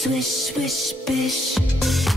Swish, swish, bish.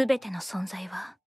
すべての存在は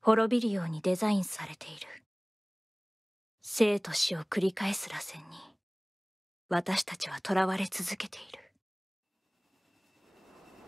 滅びるようにデザインされている。生と死を繰り返す螺旋に私たちは囚われ続けている。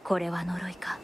これは呪いか？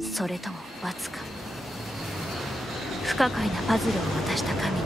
それとも罰か？不可解なパズルを渡した神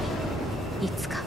にいつか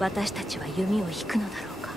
私たちは弓を引くのだろうか。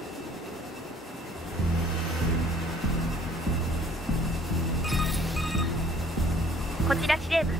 こちら司令部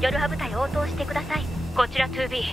夜派部隊応答してください。こちら 2B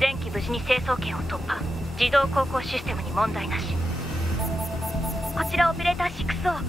前期無事に成層圏を突破。自動航行システムに問題なし。こちらオペレーター 6O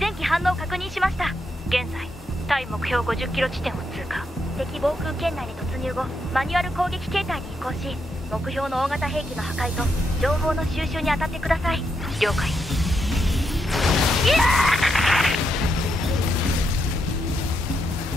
前期反応確認しました。現在対目標50キロ地点を通過敵防空圏内に突入後マニュアル攻撃形態に移行し目標の大型兵器の破壊と情報の収集に当たってください。了解。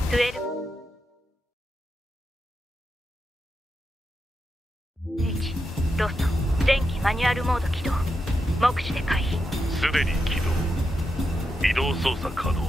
12 H ロスト。前期マニュアルモード起動。目視で回避。すでに起動。移動操作可能。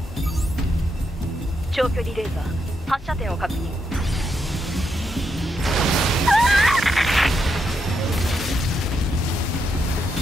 長距離レーザー発射点を確認。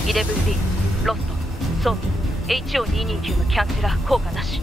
11B ロスト装備 HO229 のキャンセラー効果なし。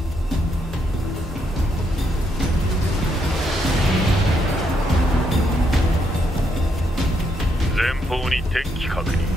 前方に敵機確認。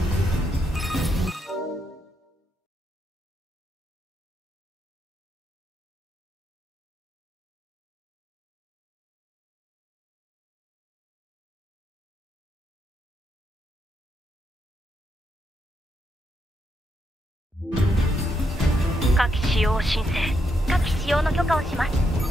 申請。各使用の許可をします。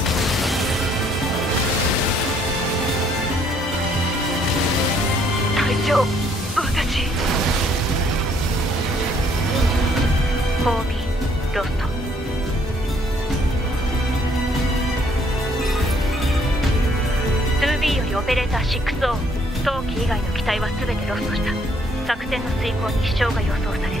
飛翔が予想される。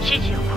指示をこ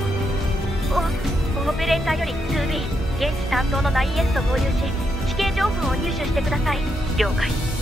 う。おオペレーターより 2B 現地担当の 9S と合流し地形情報を入手してください。了解。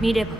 見れば。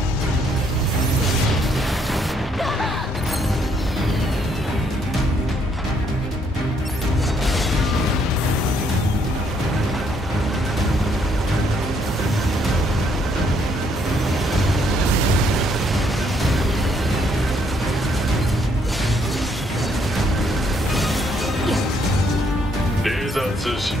レ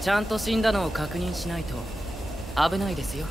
ちゃんと死んだのを確認しないと危ないですよ。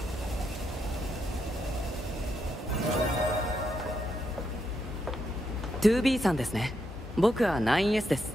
2B さんですね。僕は 9S です。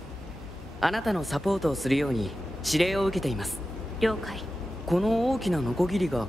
あなたのサポートをするように指令を受けています。了解。この大きなノコギリが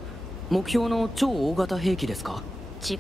目標の超大型兵器ですか？違う。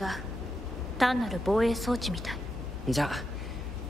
単なる防衛装置みたい。じゃあ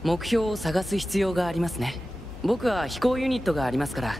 目標を探す必要がありますね。僕は飛行ユニットがありますから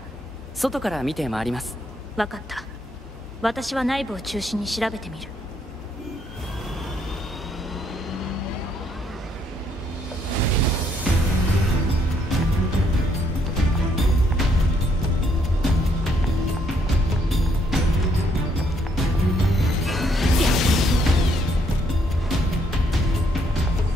外から見て回ります。分かった。私は内部を中心に調べてみる。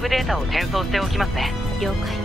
ップデータを転送しておきますね。了解。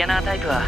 キャナータイプは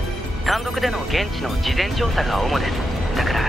単独での現地の事前調査が主です。だから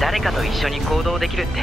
誰かと一緒に行動できるって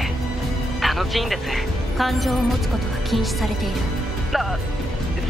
楽しいんです。感情を持つことは禁止されている。あ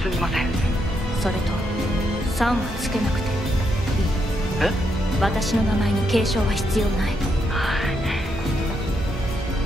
すみません。それと3はつけなくて。いいえ？私の名前に継承は必要ない。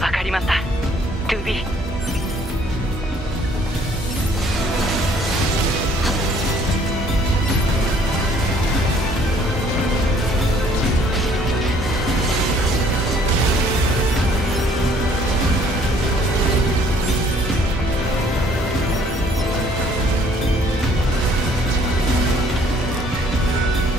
わかりました。トゥ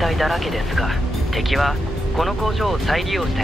体だらけですが敵はこの工場を再利用して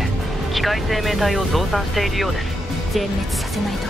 機械生命体を増産しているようです。全滅させないと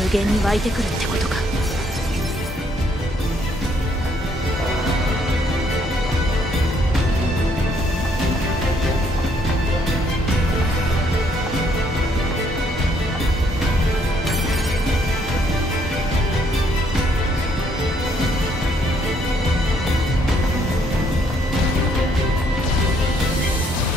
無限に湧いてくるってことか。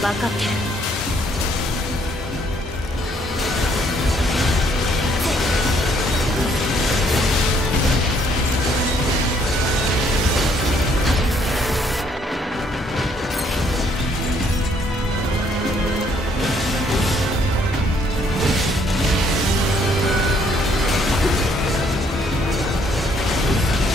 分かってる。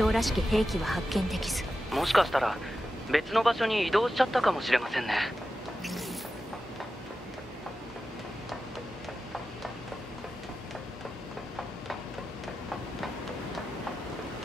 標らしき兵器は発見できず。もしかしたら別の場所に移動しちゃったかもしれませんね。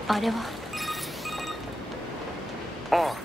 あれは？ああ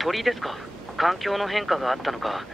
鳥ですか。環境の変化があったのか。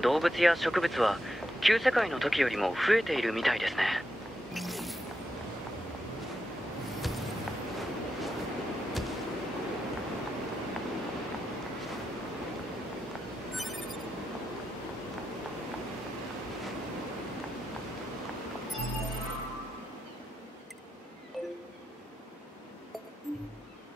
動物や植物は旧世界の時よりも増えているみたいですね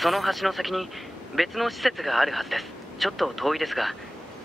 その橋の先に別の施設があるはずです。ちょっと遠いですが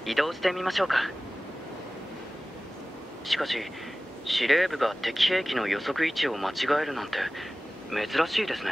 移動してみましょうか。しかし司令部が敵兵器の予測位置を間違えるなんて珍しいですね。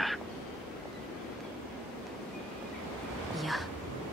いや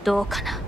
どうかな。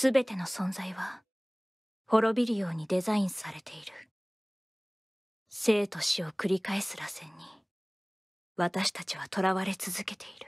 すべての存在は滅びるようにデザインされている。生と死を繰り返す螺旋に私たちは囚われ続けている。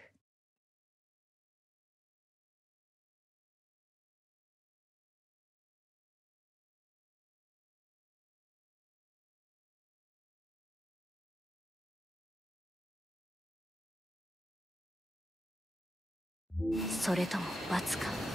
それとも罰か。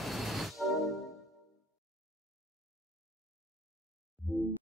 Thank you.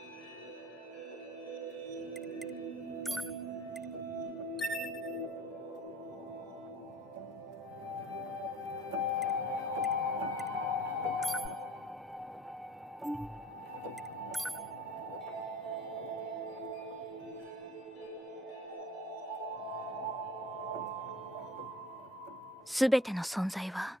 すべての存在は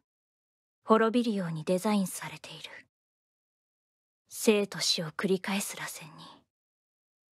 滅びるようにデザインされている。生と死を繰り返す螺旋に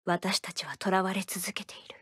私たちは囚われ続けている。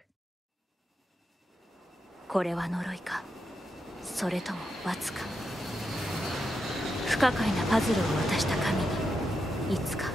これは呪いかそれとも罰か。不可解なパズルを渡した神にいつか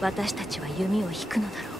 私たちは弓を引くのだろう。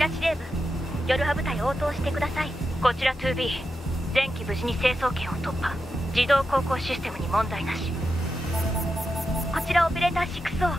かこちら司令部夜派部隊応答してください。こちら 2B 前期無事に成層圏を突破。自動航行システムに問題なし。こちらオペレーター 6O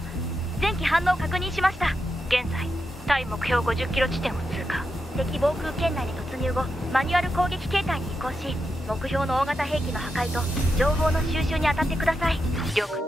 前期反応確認しました。現在対目標50キロ地点を通過。敵防空圏内に突入後マニュアル攻撃形態に移行し目標の大型兵器の破壊と情報の収集に当たってください。了解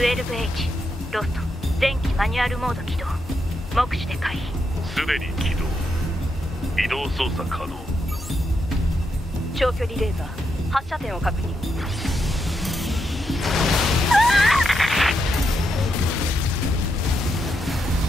12H ロスト前期マニュアルモード起動。目視で回避。すでに起動移動操作可能。長距離レーザー発射点を確認。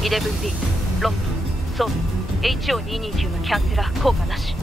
11B ロストソード HO229 のキャンセラー効果なし。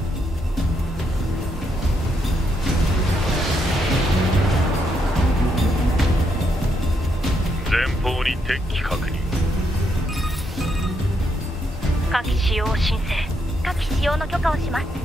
用を申請。下記使用の許可をします。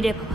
need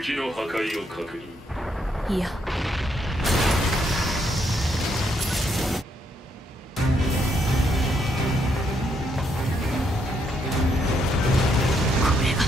敵の破壊を確認。いや。これが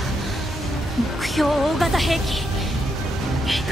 目標大型兵器。否定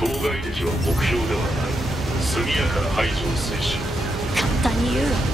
当該敵は目標ではない。速やかな排除を推進。簡単に言う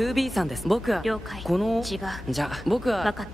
2B さんです。僕は了解。この違う。じゃあ僕は分かっ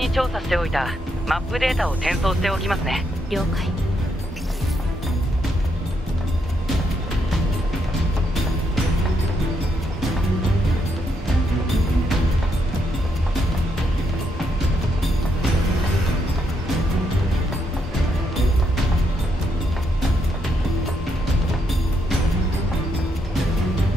に調査しておいたマップデータを転送しておきますね。了解。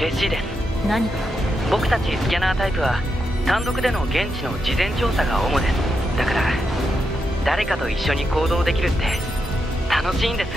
嬉しいです。何？が僕たちスキャナータイプは単独での現地の事前調査が主です。だから誰かと一緒に行動できるって楽しいんです。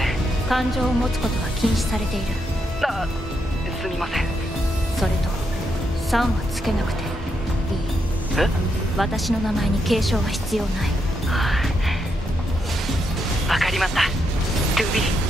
感情を持つことは禁止されている。あすみません。それと「さん」はつけなくていい。え？私の名前に継承は必要ない。わかりました。トゥ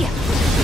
呀！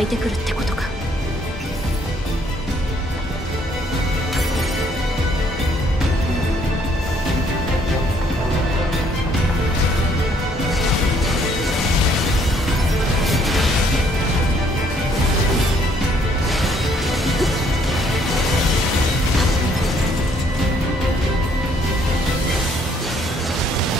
湧いてくるってことか。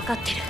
分かってる。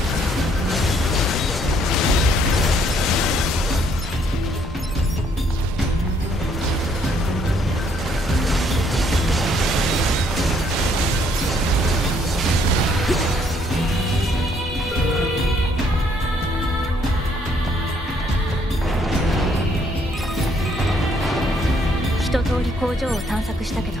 したけど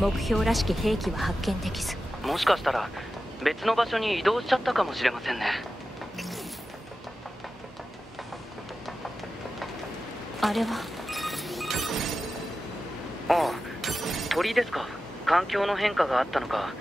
目標らしき兵器は発見できず。もしかしたら別の場所に移動しちゃったかもしれませんね。あれは？ああ鳥ですか。環境の変化があったのか。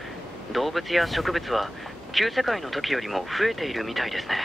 動物や植物は旧世界の時よりも増えているみたいですね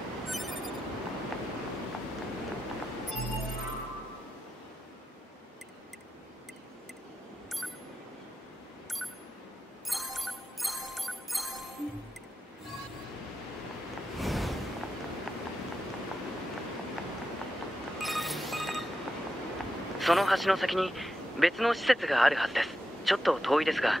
その橋の先に別の施設があるはずです。ちょっと遠いですが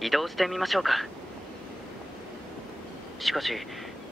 移動してみましょうか。しかし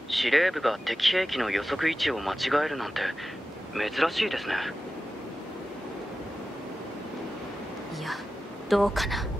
司令部が敵兵器の予測位置を間違えるなんて珍しいですね。いやどうかな。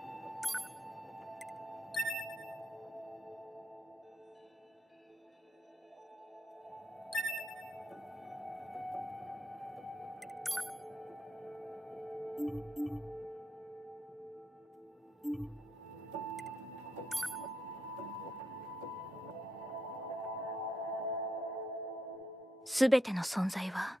すべての存在は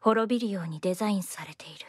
滅びるようにデザインされている。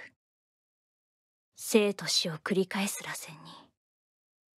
生と死を繰り返す螺旋に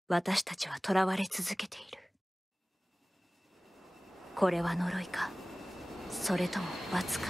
私たちは囚われ続けている。これは呪いかそれとも罰か。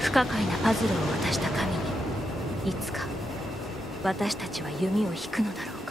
不可解なパズルを渡した神にいつか私たちは弓を引くのだろう。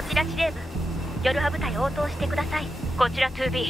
こちら司令部。夜派部隊応答してください。こちら 2B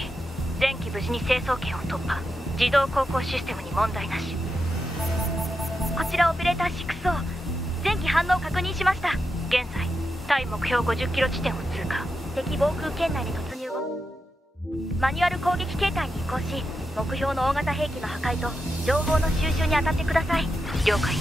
前期無事に成層圏を突破。自動航行システムに問題なし。こちらオペレーター6 o 前期反応確認しました。現在対目標50キロ地点を通過。敵防空圏内に突入後。マニュアル攻撃形態に移行し目標の大型兵器の破壊と情報の収集に当たってください。了解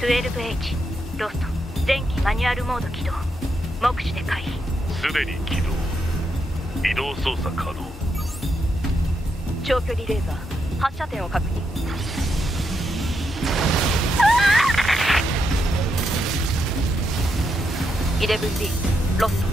12H ロスト前期マニュアルモード起動。目視で回避。すでに起動移動操作可能。長距離レーザー発射点を確認。イレブン D ロス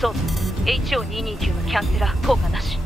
トソース HO229 のキャンセラー効果なし。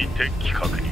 に敵機確認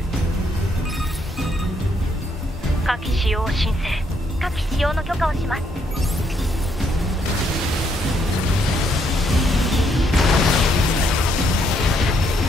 火器使用を申請火器使用の許可をします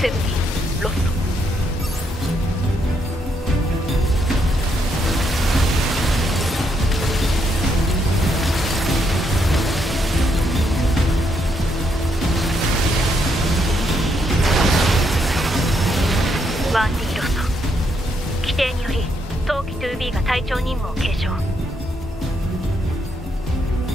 セブンロスト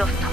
ロスト。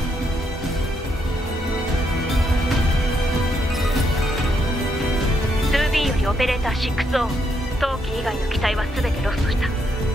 2B よりオペレーター6オン冬季以外の機体は全てロストした。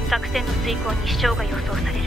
作戦の遂行に支障が予想される。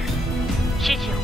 指示を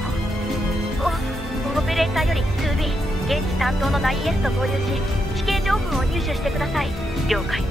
おオペレーターより 2B 現地担当の 9S と合流し地形情報を入手してください了解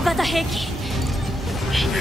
大型兵器。否定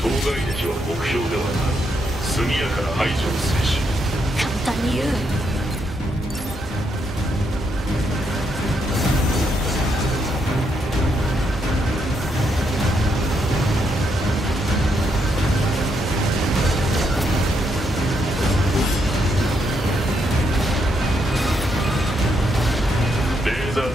当該敵は目標ではない。速やかな排除を推し簡単に言う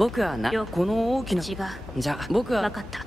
僕はな。了この大きな。違うじゃあ僕は。分かった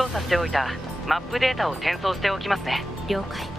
調査しておいたマップデータを転送しておきますね。了解。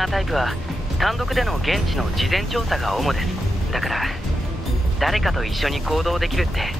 ナータイプは単独での現地の事前調査が主です。だから誰かと一緒に行動できるって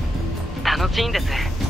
楽しいんです。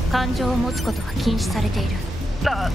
感情を持つことは禁止されている。あ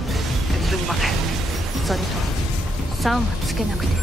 すみません。それと「さん」はつけなくていい。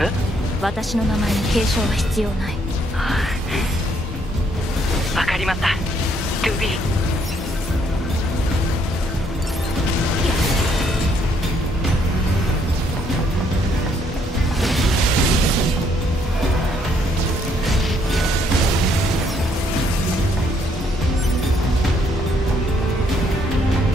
え？私の名前に継承は必要ない。わかりました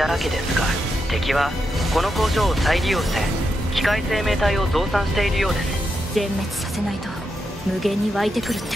だらけですが敵はこの工場を再利用して機械生命体を増産しているようです。全滅させないと無限に湧いてくると。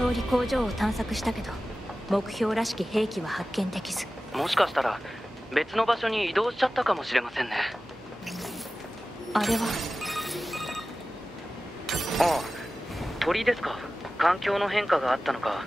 通り工場を探索したけど目標らしき兵器は発見できず。もしかしたら別の場所に移動しちゃったかもしれませんね。あれは？ああ鳥ですか。環境の変化があったのか。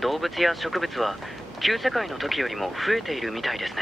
動物や植物は旧世界の時よりも増えているみたいですね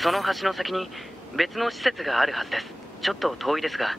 その橋の先に別の施設があるはずです。ちょっと遠いですが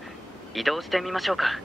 移動してみましょうか。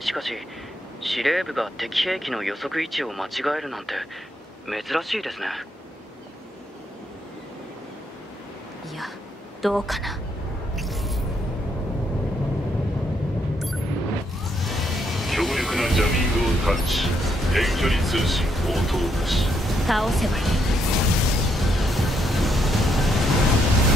しかし司令部が敵兵器の予測位置を間違えるなんて珍しいですね。いやどうかな。強力なジャミングを探知。遠距離通信応答なし。倒せばいい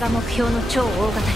れが目標の超大型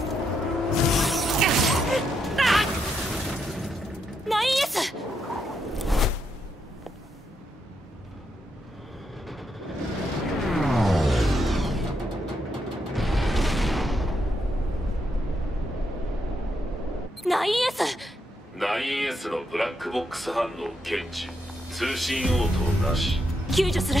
ックボックス反応検知。通信応答なし。救助する。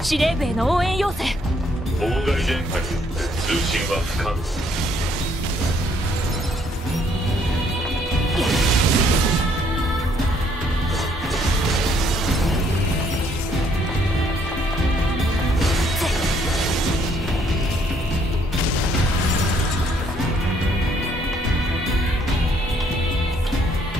司令の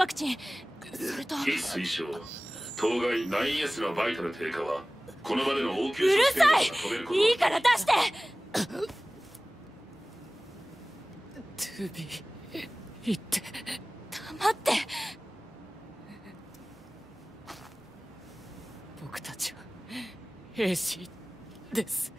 ワクチン。それと。非推奨当該 9S のバイタル低下はこの場での応急うるさいいいから出して。トゥビー言って。黙って。僕たちは兵士です。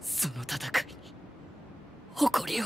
その戦いに誇りを。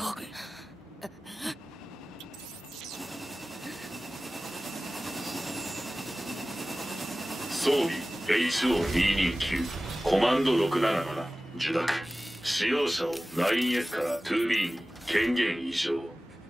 装備 HO229 コマンド677受諾。使用者を 9S から 2B に権限移譲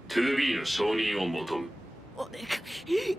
2B の承認を求む。お願い。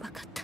分かった。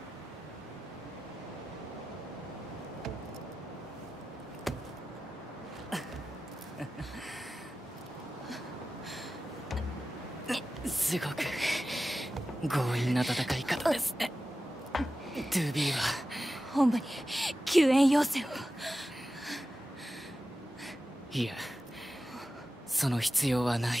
その必要はない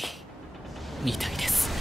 みたいです。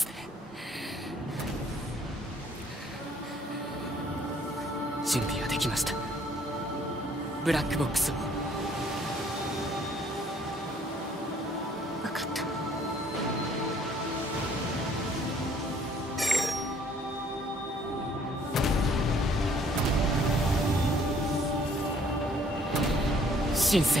神聖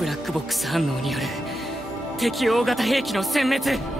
ブラックボックス反応による適応型兵器の殲滅。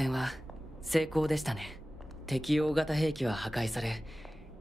戦は成功でしたね。敵大型兵器は破壊され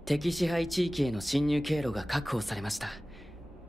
敵支配地域への侵入経路が確保されました。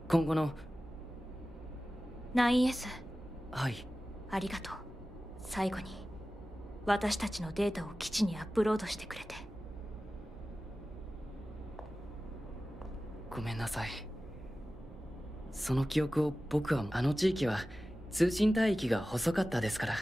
今後の 9S はい。ありがとう。最後に私たちのデータを基地にアップロードしてくれて。ごめんなさい。その記憶を僕はあの地域は通信帯域が細かったですから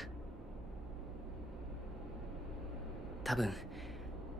多分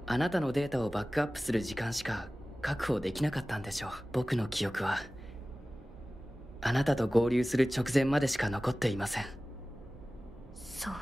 あなたのデータをバックアップする時間しか確保できなかったんでしょう。僕の記憶はあなたと合流する直前までしか残っていません。そう。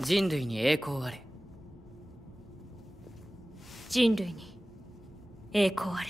人類に栄光あれ。人類に栄光あれ。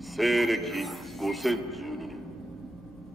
西暦5012年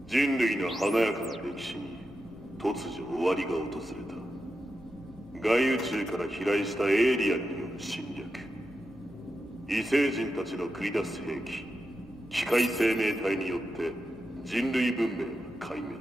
人類の華やかな歴史に突如終わりが訪れた。外宇宙から飛来したエイリアンによる侵略。異星人たちの繰り出す兵器機械生命体によって人類文明は壊滅。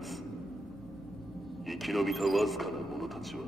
生き延びたわずかな者たちは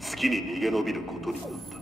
月に逃げ延びることになった。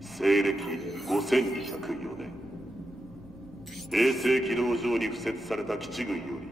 西暦5204年。衛星軌道上に敷設された基地群より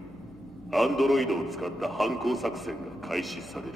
アンドロイドを使った反攻作戦が開始される。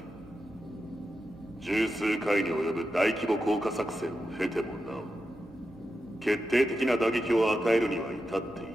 十数回に及ぶ大規模降下作戦を経てもなお決定的な打撃を与えるには至っていない。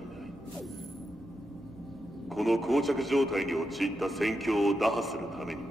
この膠着状態に陥った戦況を打破するために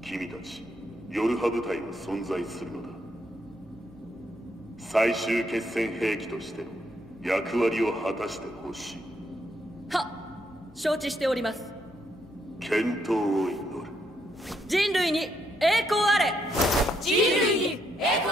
君たちヨルハ部隊は存在するのだ。最終決戦兵器としての役割を果たしてほしい。は承知しております。健闘を祈る。人類に栄光あれ。人類栄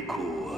光あれ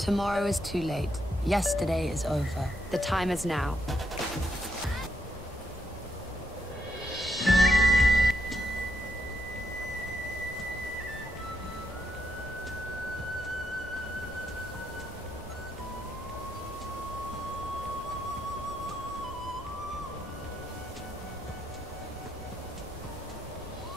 Tomorrow is too late. Yesterday is over. The time is now.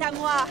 À moi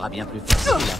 sera bien plus facile